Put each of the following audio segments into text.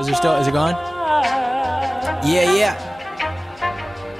Is it still? Is it gone? Yeah, yeah.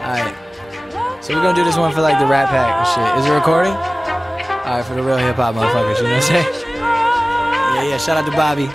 Alright. So we're gonna do this one for like the Rat Pack and shit. Is it recording? Alright, for the real hip hop motherfuckers, you know what I'm saying? Yeah, yeah. Shout out to Bobby,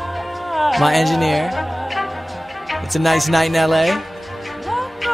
my engineer. It's a nice night in LA.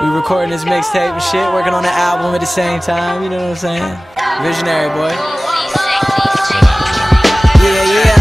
We recording this mixtape and shit, working on the album at the same time, you know what I'm saying? Visionary boy. Yeah, yeah.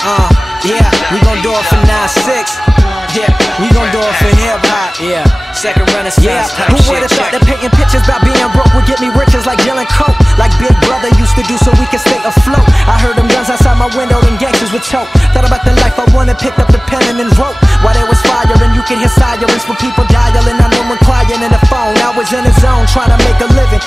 Uh, yeah. We gon' do it for 9-6. Yeah, we gon' do it for hip hop. Yeah, second renaissance. Yeah, who would've thought that painting pictures about being broke would get me riches like dealing coke? Like Big Brother used to do so we can stay afloat. I heard them guns outside my window and gangsters would choke. Thought about the life I wanted, picked up the pen and then wrote. While there was fire and you could hear sirens for people dialing. I know one crying in the phone. I was in the zone trying to make a living.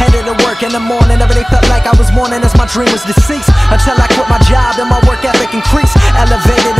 Headed to work in the morning, every day felt like I was mourning as my dream was deceased. Until I quit my job and my work ethic increased. Elevated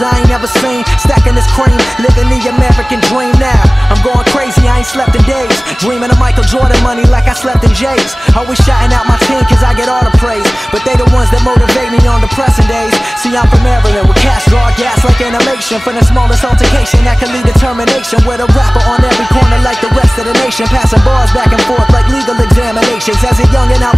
I ain't never seen. Stacking this cream, living the American dream now. I'm going crazy, I ain't slept in days. Dreaming of Michael Jordan money like I slept in J's. Always shouting out my team cause I get all the praise. But they the ones that motivate me on depressing days. See, I'm from Maryland with cash, raw gas like animation. From the smallest altercation that can lead to termination. With a rapper on every corner like the rest of the nation. Passing bars back and forth like legal examinations. As a youngin', I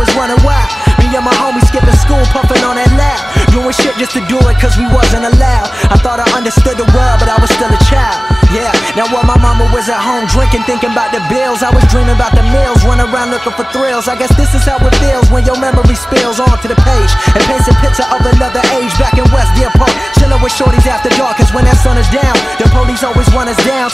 was running wild. Me and my homies skipping school, puffing on that loud. Doing shit just to do it cause we wasn't allowed. I thought I understood the world, but I was still a child. Yeah, now while my mama was at home drinking, thinking about the bills, I was dreaming about the meals, running around looking for thrills. I guess this is how it feels when your memory spills onto the page and paints a picture of another age back in West Deer Park. Chilling with shorties after dark, cause when that sun is down, the police always run us down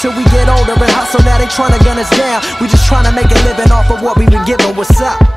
till we get older and hustle. Now they trying to gun us down. We just trying to make a living off of what we been given. What's up?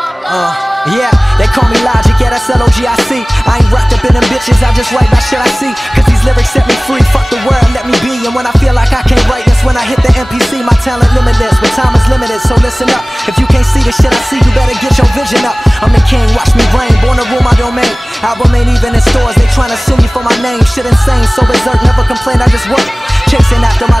Uh, yeah, they call me Logic, yeah, that's L-O-G-I-C I ain't wrapped up in them bitches, I just write about shit I see. Cause these lyrics set me free, fuck the world, let me be. And when I feel like I can't write, that's when I hit the MPC My talent limitless, but time is limited, so listen up. If you can't see the shit I see, you better get your vision up. I'm the king, watch me reign, born to rule my domain. Album ain't even in stores, they tryna sue me for my name. Shit insane, so berserk, never complain, I just work. Chasing after my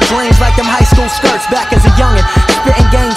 dreams like them high school skirts Back as a game,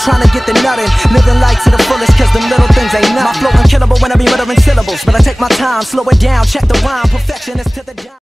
trying to get the nuttin' Living life to the fullest, cause them little things ain't nothing. My flow unkillable when I be muttering syllables. But I take my time, slow it down, check the rhyme. Perfectionist to the